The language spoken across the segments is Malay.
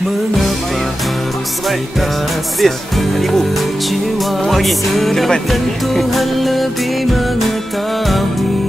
Mengapa harus kita rasa Hadis, ibu. kecewa Tunggu lagi. Ke depan. Sedangkan Tuhan lebih mengetahui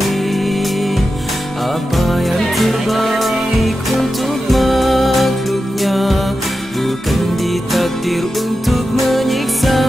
Apa yang terbaik untuk makhluknya Bukan ditakdir untuk menyiksa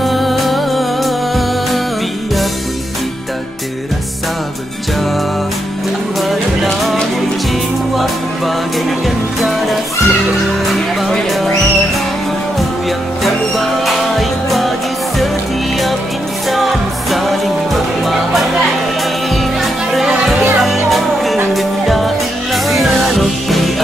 Biarpun kita terasa berjauh Tuhan namun jiwa bagaikan tiada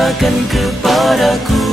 kurniakan kepadaku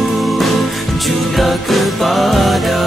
Juga kepada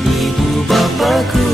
ibu bapaku.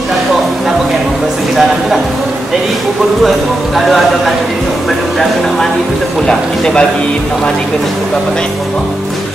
Kenapa, kenapa kan? Bahasa kedalam tu lah Jadi pukul 2 tu Kalau ada kata dia Benda-benda tu nak mandi tu terpulang. Kita bagi nak mandi ke tukar pakaian pokok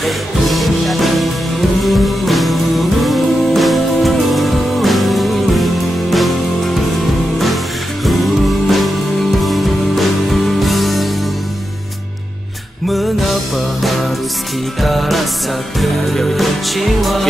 Jadi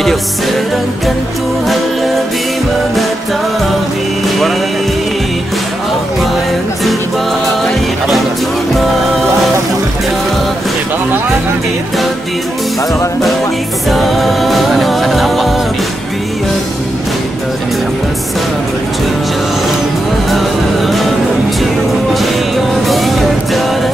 Video. Sedangkan Tuhan lebih mengetahui Apa yang terbaik. Untuk makhluknya Bukan ditakdir untuk menyiksa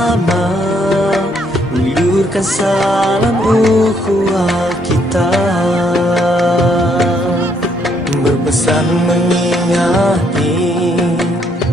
pertama Ulurkan salam ukhuwah kita. Berpesan mengingati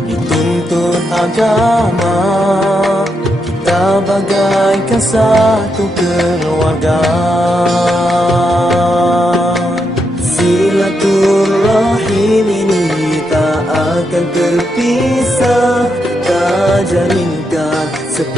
Dituntut agama. Kita bagaikan satu keluarga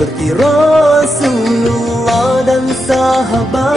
seperti Rasulullah dan sahabat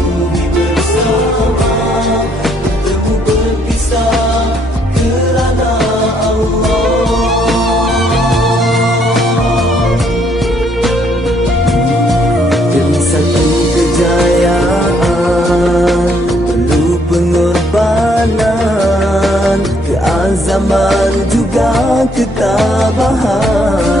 Keazaman juga ketabahan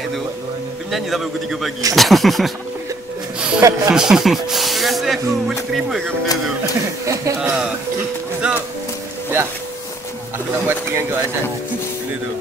Mic tu. Dia menyanyi sampai pukul 3 pagi. Aku rasa aku boleh terima ke benda tu? Ha. So Ya Aku tak puas hati dengan kau Azad Benda tu.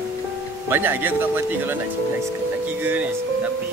Banyak lagi aku tak puas hati kalau nak, nak, nak kira ni. Tapi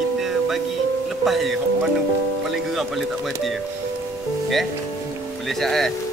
Kita bagi Lepas je. Mana paling geram Paling tak puas hati Okay Boleh siap eh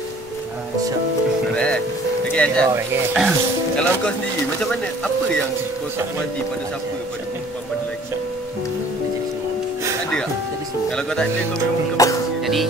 eh? Okey Azad. Kalau kau sendiri macam mana apa yang kau tak puas hati pada siapa pada perempuan pada lelaki? Ada tak? Kalau kau tak ada kau memang manusia. Jadi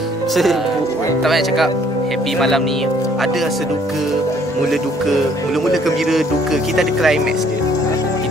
Tak payah cakap Happy malam ni Ada rasa duka Mula duka Mula-mula gembira duka Kita ada climax dia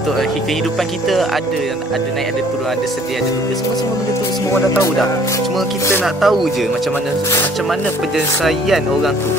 itu uh, kehidupan kita ada ada naik ada turun ada sedih ada duka. Semua semua benda tu semua orang dah tahu dah. Cuma kita nak tahu je macam mana macam mana penyelesaian orang tu.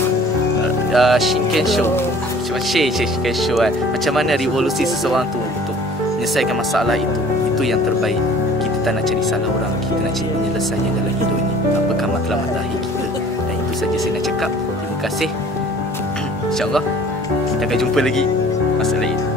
Uh, uh, Shinken show. Macam Shin Shinken show kan macam mana revolusi seseorang tu untuk menyelesaikan masalah itu. Itu yang terbaik. Kita tak nak cari salah orang. Kita nak cari penyelesaian dalam hidup ini. Apakah matlamat akhir kita. Dan itu saja saya nak cakap. Terima kasih. Insyaallah kita akan jumpa lagi masa lain